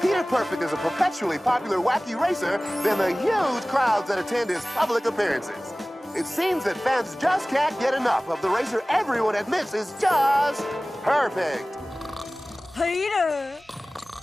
Peter Perfect is a perpetually popular wacky racer than the huge crowds that attend his public appearances. It seems that fans just can't get enough of the racer everyone admits is just perfect. Peter!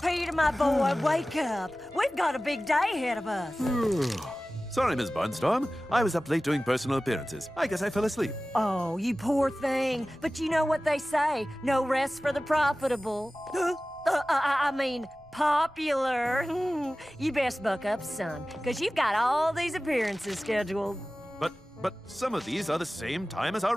Peter, my boy, wake up. We've got a big day ahead of us. Sorry, Miss Barnstorm. I was up late doing personal appearances. I guess I fell asleep. Oh, you poor thing. But you know what they say no rest for the profitable. Huh? Uh, I, I mean, popular. Hmm. You best buck up, son, because you've got all these appearances scheduled. But but some of these are the same time as our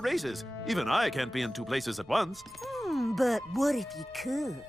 races. Even I can't be in two places at once. Hmm, but what if you could?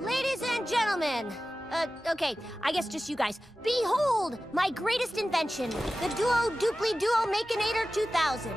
Ladies and gentlemen, uh, okay, I guess just you guys. Behold, my greatest invention, the Duo Dupli Duo Makinator 2000.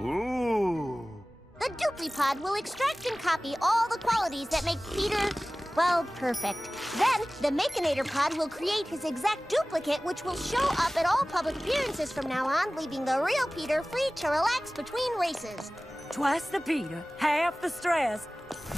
Ooh. The Duplipod will extract and copy all the qualities that make Peter, well, perfect. Then, the Makinator Pod will create his exact duplicate, which will show up at all public appearances from now on, leaving the real Peter free to relax between races. Twice the Peter, half the stress,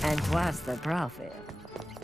and twice the profit.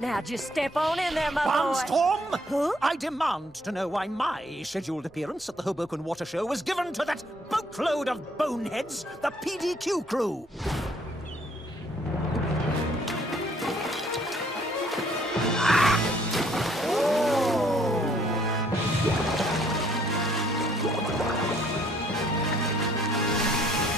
Now just step on in there, my boy. Barnstorm! Huh? I demand to know why my scheduled appearance at the Hoboken Water Show was given to that boatload of boneheads, the PDQ crew.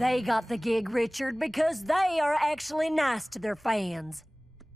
They got the gig, Richard, because they are actually nice to their fans.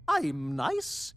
I'm nice.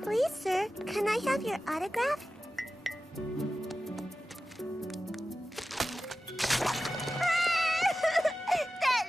Please, sir, can I have your autograph? that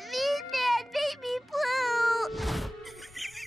mean man made me blue!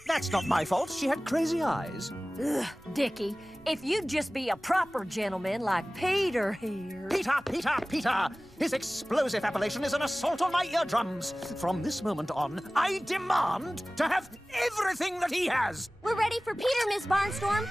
That's not my fault. She had crazy eyes. Ugh, Dickie, if you'd just be a proper gentleman like Peter here. Peter, Peter, Peter! His explosive appellation is an assault on my eardrums. From this moment on, I demand to have everything that he has. We're ready for Peter, Miss Barnstorm.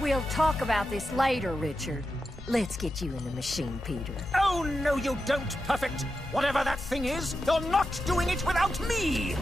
We'll talk about this later, Richard. Let's get you in the machine, Peter. Oh, no, you don't, Perfect. Whatever that thing is, you're not doing it without me.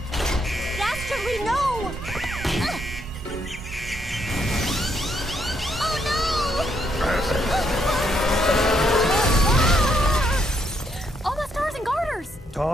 Dastardly, no!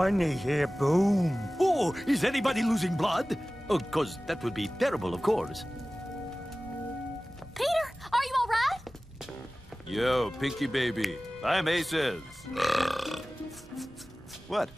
Garters! Tiny here, boom. Oh, is anybody losing blood? Oh, cause that would be terrible, of course. Peter, are you all right? Yo, Pinky Baby. I'm Aces. what?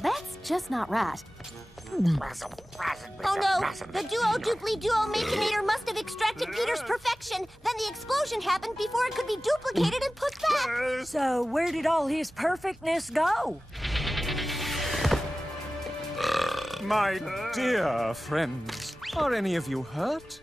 That's just not right. Oh no! The Duo Dupli Duo Makinator must have extracted Peter's perfection. Then the explosion happened before it could be duplicated and put back. So, where did all his perfectness go? My dear friends, are any of you hurt?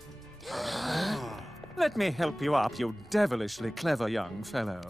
Let me help you up, you devilishly clever young fellow.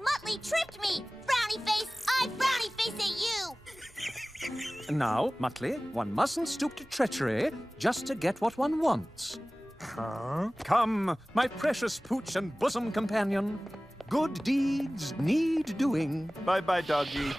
Muttley tripped me! Brownie face! I brownie face at you! Now, Muttley, one mustn't stoop to treachery just to get what one wants. Huh? Come, my precious pooch and bosom companion. Good deeds need doing. Bye bye, doggy.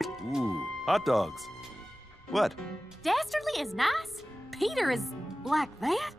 Ooh, hot dogs. What? Dastardly is nice. Peter is like that.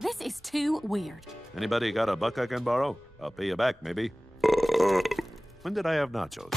This is too weird. Anybody got a buck I can borrow? I'll pay you back, maybe. when did I have nachos?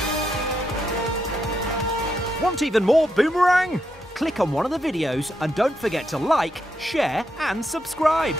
Want even more Boomerang? Click on one of the videos and don't forget to like, share, and subscribe.